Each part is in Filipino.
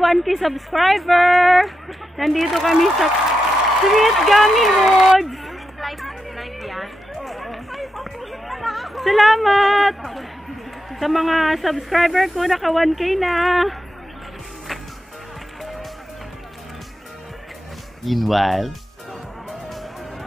1k subscriber. Nandito kami sa Sweet Gummy Woods. Live, live yan. Salamat sa mga subscriber ko naka 1k na. Meanwhile,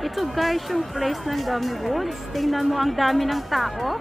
Ito guys yung place ng Gummy Woods. Tingnan mo ang dami ng tao.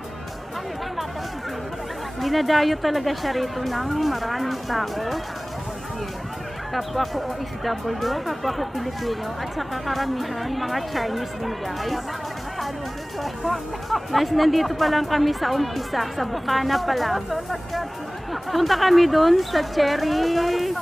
Dinadayo talaga siya rito ng maraming tao. Kapwa ko OFW, kapwa ko Pilipino, at saka karamihan mga Chinese din guys. Mas nandito pa lang kami sa umpisa, sa Bukana pa lang. Punta kami doon sa cherry,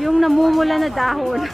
yung namumula na dahon.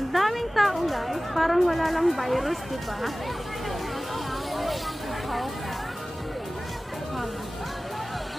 Ang daming tao guys, parang wala lang virus, di ba?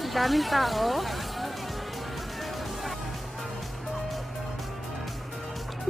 Ang daming tao.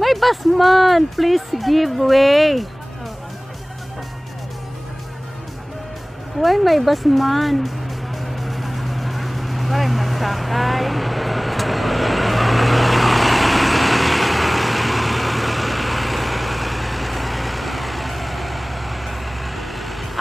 May basman, please give way. Why may basman? Parang magsakay.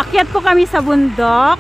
Akyat po kami sa bundok.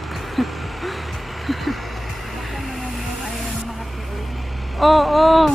Oo.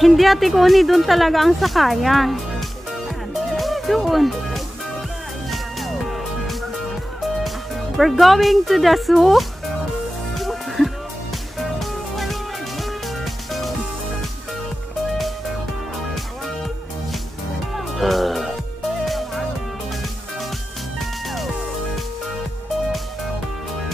Hindi ate Connie, doon talaga ang sakayan. Doon. We're going to the zoo.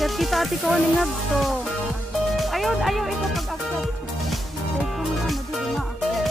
Maakyat kita ate Connie nga to. Ayaw, ayaw ito pag-akyat. Ay, kung ano, di ba maakyat?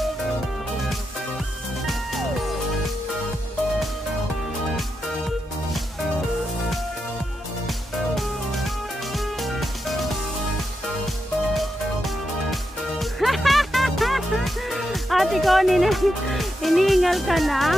Ate Connie, na, hinihingal ka na.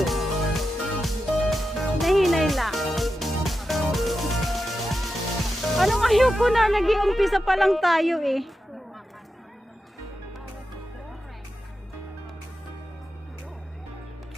Nahinay lang. Anong ayoko na? Nag-iumpisa pa lang tayo eh.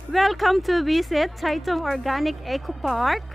Welcome to visit Taitung Organic Eco Park.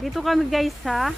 Dito kami guys sa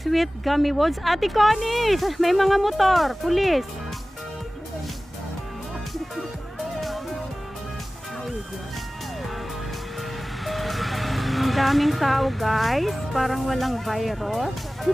Sweet Gummy Woods. Ate Connie! May mga motor. Pulis. Ang daming tao guys. Parang walang virus.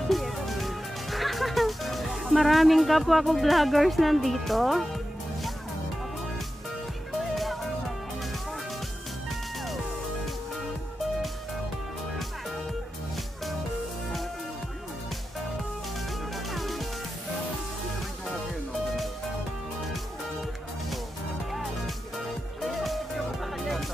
Maraming kapwa ko vloggers nandito.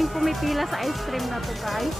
Daming pumipila sa ice cream na to guys.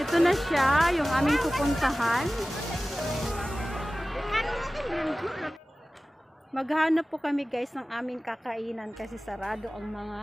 Ito na siya, yung aming pupuntahan. Maghanap po kami guys ng aming kakainan kasi sarado ang mga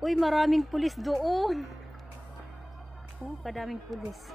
Uy, maraming pulis doon. Oh, kadaming pulis.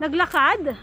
Naglakad?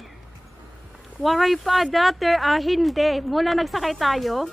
Waray pa dati, ah, hindi. Mula nagsakay tayo.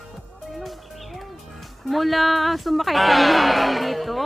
Mula sumakay kami hanggang dito.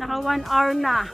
Naka one hour na.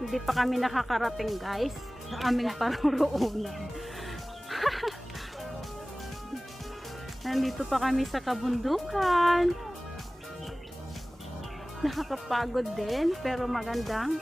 Hindi pa kami nakakarating guys. Sa aming paruroonan. Nandito pa kami sa kabundukan. Nakakapagod din, pero magandang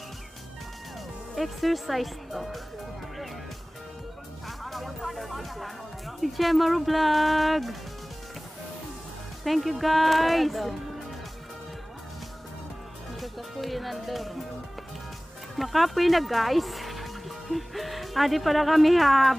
exercise to. Si Gemma Vlog. Thank you guys. Makapoy na guys. Adi pala kami ha.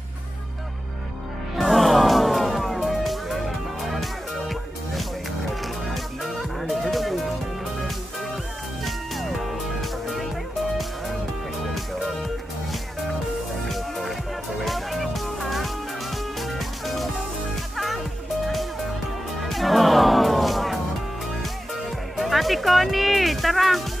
Connie,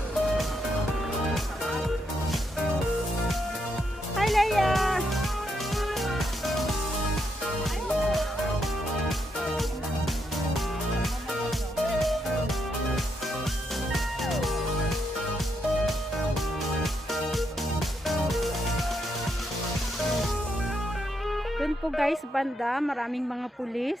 po guys, banda, maraming mga pulis.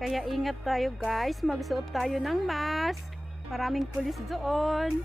Kaya ingat tayo guys, magsuot tayo ng mask. Maraming pulis doon.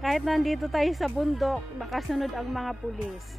Kahit nandito tayo sa bundok, nakasunod ang mga pulis.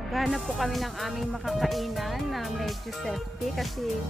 Maghanap po kami ng aming makakainan na medyo safety kasi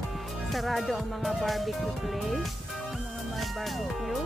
sarado ang mga barbecue place, ang mga mga barbecue.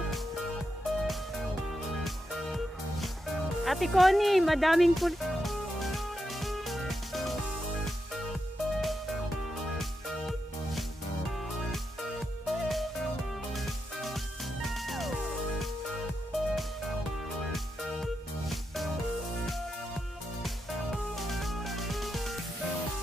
Ate Connie, madaming pulis.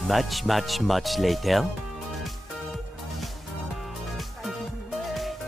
Much, much, much later.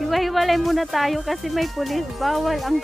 Hiwa-hiwalay muna tayo kasi may pulis. Bawal ang...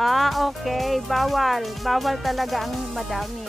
Ah, okay. Bawal. Bawal talaga ang madami.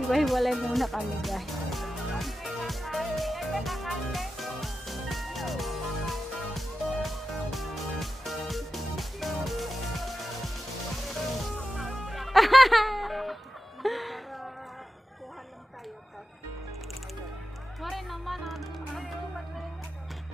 Hiwa-hiwalay muna kami, guys.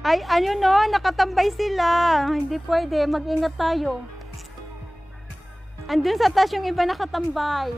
Ay, ano no, nakatambay sila. Hindi pwede, mag-ingat tayo. Andun sa taas yung iba nakatambay.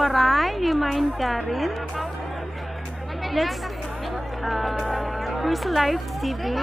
Waray, Remind Karin. Let's uh, Cruise Life TV,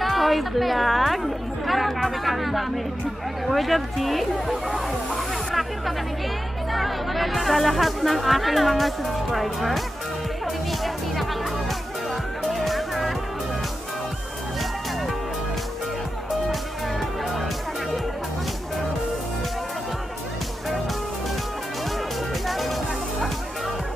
Hoy Vlog, Word of G, sa lahat ng aking mga subscriber.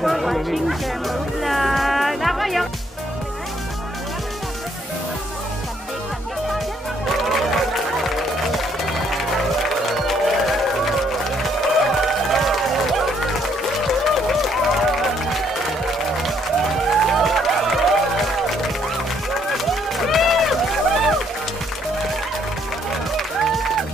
For watching Gemma Vlog.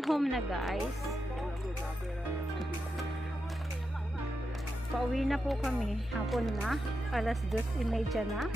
Going home na guys. Pauwi na po kami. Hapon na. Alas 2.30 na.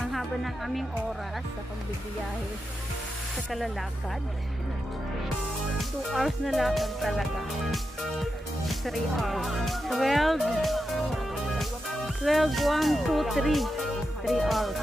Ang haba ng aming oras sa pagbibiyahe sa kalalakad. 2 hours na lakad talaga. 3 hours. 12 12, 1, 2, 3. 3 hours.